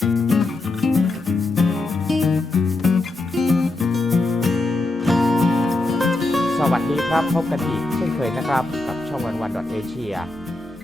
สวัสดีครับ พบกันอีกเช่นเคยนะครับ กับช่องวันวันดอทเอเชีย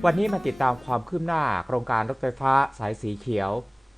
วันนี้มาติดตามความคืบหน้าโครงการรถไฟฟ้าสายสีเขียว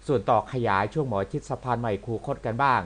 ส่วนต่อขยายช่วงหมอชิดสะพานใหม่คูคตกันบ้าง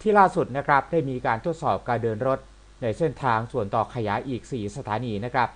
ที่ล่าสุดนะครับได้มีการทดสอบการเดินรถ ในเส้นทางส่วนต่อขยายอีก 4 สถานีนะครับ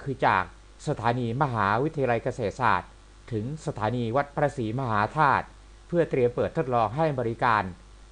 คือจากสถานีมหาวิทยาลัยเกษตรศาสตร์ ถึงสถานีวัดประศรีมหาธาตุ พื่อเตรียมเปิดทดลองให้บริการ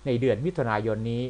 ในเดือนมิถุนายนนี้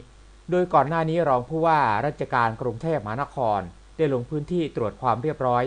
โดยก่อนหน้านี้รองผู้ว่าราชการกรุงเทพมหานคร ได้ลงพื้นที่ตรวจความเรียบร้อย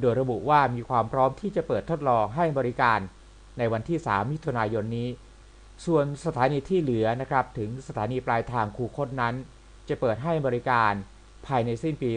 โดยระบุว่ามีความพร้อมที่จะเปิดทดลองให้บริการในวันที่ 3 มิถุนายนนี้ ส่วนสถานีที่เหลือนะครับถึงสถานีปลายทางคูคตนั้น จะเปิดให้บริการภายในสิ้นปี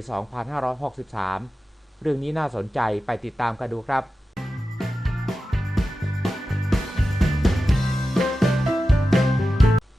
2563 เรื่องนี้น่าสนใจไปติดตามกันดูครับ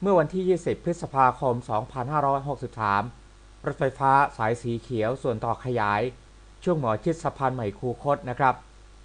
เมื่อวันที่ 20 พฤษภาคม 2563 รถไฟฟ้าสายสีเขียวส่วนต่อขยาย ช่วงหมอชิดสะพานใหม่คูคตนะครับ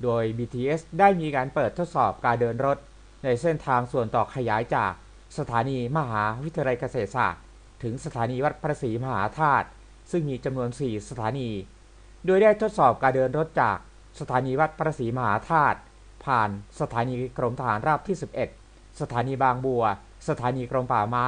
โดย BTS ได้มีการเปิดทดสอบการเดินรถ ในเส้นทางส่วนต่อขยายจากสถานีมหาวิทยาลัยเกษตรศาสตร์ ถึงสถานีวัดพระศรีมหาธาตุ ซึ่งมีจำนวน 4 สถานี โดยได้ทดสอบการเดินรถจากสถานีวัดพระศรีมหาธาตุผ่านสถานีกรมทหารราบที่ 11 สถานีบางบัว สถานีกรมป่าไม้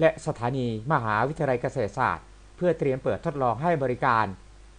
และสถานีมหาวิทยาลัยเกษตรศาสตร์ เพื่อเตรียมเปิดทดลองให้บริการ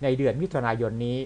ในเดือนมิถุนายนนี้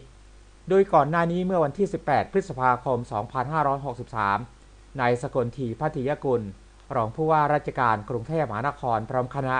โดยก่อนหน้านี้เมื่อวันที่ 18 พฤษภาคม 2563 นายสกลทีพัทยกุล รองผู้ว่าราชการกรุงเทพมหานครพร้อมคณะ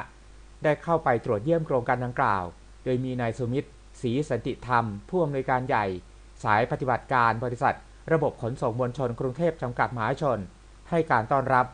ได้เข้าไปตรวจเยี่ยมโครงการดังกล่าว โดยมีนายสุมิตรศรีสันติธรรม ผู้อำนวยการใหญ่ สายปฏิบัติการบริษัท ระบบขนส่งมวลชนกรุงเทพจำกัดมหาชน ให้การต้อนรับ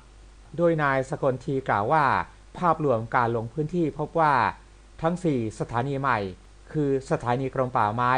โดยนายสกลทีกล่าวว่า ภาพรวมการลงพื้นที่พบว่าทั้ง 4 สถานีใหม่ คือสถานีกรมป่าไม้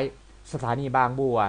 สถานีบางบัว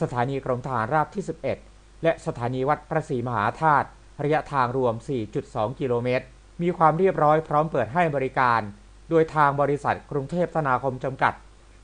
สถานีกรมทหารราบที่ 11 และสถานีวัดประศรีมหาธาตุระยะทางรวม 4.2 กิโลเมตร มีความเรียบร้อยพร้อมเปิดให้บริการ โดยทางบริษัทกรุงเทพธนาคมจำกัด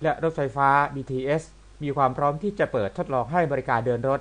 และรถไฟฟ้า BTS มีความพร้อมที่จะเปิดทดลองให้บริการเดินรถ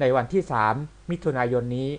ในวันที่ 3 มิถุนายนนี้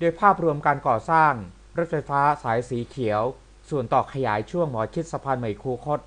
โดยภาพรวมการก่อสร้าง รถไฟฟ้าสายสีเขียว ส่วนต่อขยายช่วงหมอชิดสะพานใหม่คูคต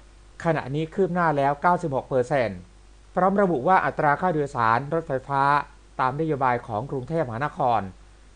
ขณะนี้คืบหน้าแล้ว 96เปอร์เซ็นต์พร้อมระบุว่าอัตราค่าโดยสารรถไฟฟ้าตามนโยบายของกรุงเทพมหานคร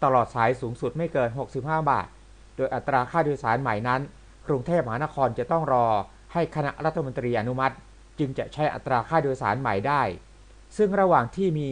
ตลอดสายสูงสุดไม่เกิน 65 บาท โดยอัตราค่าโดยสารใหม่นั้น กรุงเทพมหานครจะต้องรอ ให้คณะรัฐมนตรีอนุมัติ จึงจะใช้อัตราค่าโดยสารใหม่ได้ ซึ่งระหว่างที่มี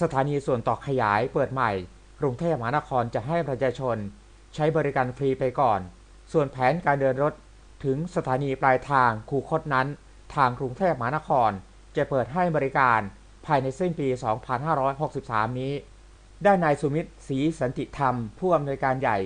สถานีส่วนต่อขยายเปิดใหม่ กรุงเทพมหานครจะให้ประชาชนใช้บริการฟรีไปก่อน ส่วนแผนการเดินรถถึงสถานีปลายทางคูคตนั้น ทางกรุงเทพมหานครจะเปิดให้บริการภายในสิ้นปี 2563 นี้ได้นายสุมิตรศรีสันติธรรม ผู้อำนวยการใหญ่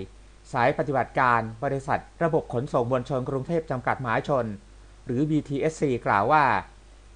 สายปฏิบัติการบริษัทระบบขนส่งมวลชนกรุงเทพจำกัดมหาชน หรือ BTSC กล่าวว่า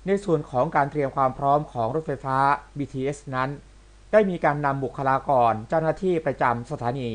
ในส่วนของการเตรียมความพร้อมของรถไฟฟ้า BTS นั้น ได้มีการนำบุคลากรเจ้าหน้าที่ประจำสถานี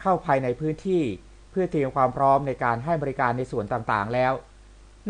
เข้าภายในพื้นที่ เพื่อเตรียมความพร้อมในการให้บริการในส่วนต่างๆแล้ว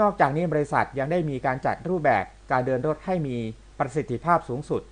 นอกจากนี้บริษัทยังได้มีการจัดรูปแบบการเดินรถให้มีประสิทธิภาพสูงสุด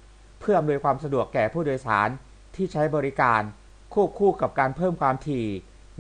เพื่ออำนวยความสะดวกแก่ผู้โดยสารที่ใช้บริการควบคู่กับการเพิ่มความถี่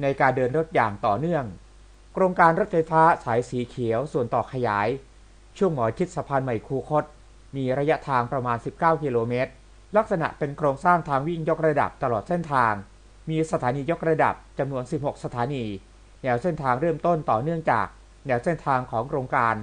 ในการเดินรถอย่างต่อเนื่อง โครงการรถไฟฟ้าสายสีเขียวส่วนต่อขยาย ช่วงหมอชิดสะพานใหม่คูคต มีระยะทางประมาณ 19 กิโลเมตร ลักษณะเป็นโครงสร้างทางวิ่งยกระดับตลอดเส้นทาง มีสถานียกระดับจำนวน 16 สถานี แนวเส้นทางเริ่มต้นต่อเนื่องจาก แนวเส้นทางของโครงการ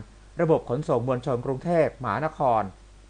ระบบขนส่งมวลชนกรุงเทพมหานคร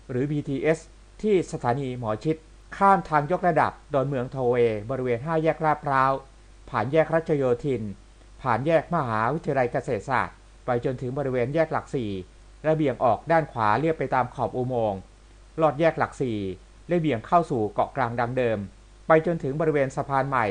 หรือ BTS ที่สถานีหมอชิด ข้ามทางยกระดับดอนเมืองโทเว บริเวณ 5 แยกลาดพร้าว ผ่านแยกรัชโยธิน ผ่านแยกมหาวิทยาลัยเกษตรศาสตร์ ไปจนถึงบริเวณแยกหลักสี่และเบียงออกด้านขวาเลียบไปตามขอบอุโมงค์ลอดแยกหลักสี่ และเบี่ยงเข้าสู่เกาะกลางดังเดิม ไปจนถึงบริเวณสะพานใหม่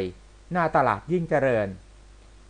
หน้าตลาดยิ่งเจริญ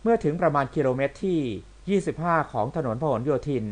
เมื่อถึงประมาณกิโลเมตรที่ 25 ของถนนพหลโยธิน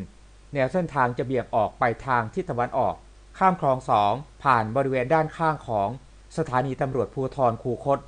แนวเส้นทางจะเบี่ยงออกไปทางทิศตะวันออก ข้ามคลองสองผ่านบริเวณด้านข้างของสถานีตำรวจภูธรคูคต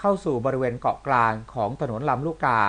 เข้าสู่บริเวณเกาะกลางของถนนลำลูกกา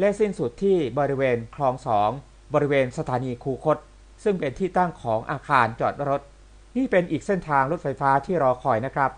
และสิ้นสุดที่บริเวณคลองสองบริเวณสถานีคูคต ซึ่งเป็นที่ตั้งของอาคารจอดรถ นี่เป็นอีกเส้นทางรถไฟฟ้าที่รอคอยนะครับ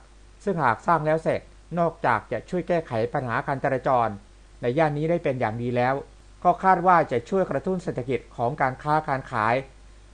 ซึ่งหากสร้างแล้วเสร็จนอกจากจะช่วยแก้ไขปัญหาการจราจร ในย่านนี้ได้เป็นอย่างดีแล้ว ก็คาดว่าจะช่วยกระตุ้นเศรษฐกิจของการค้าการขาย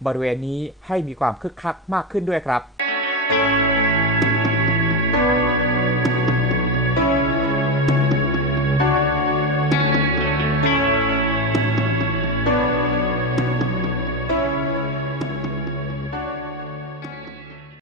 บริเวณนี้ให้มีความคึกคักมากขึ้นด้วยครับ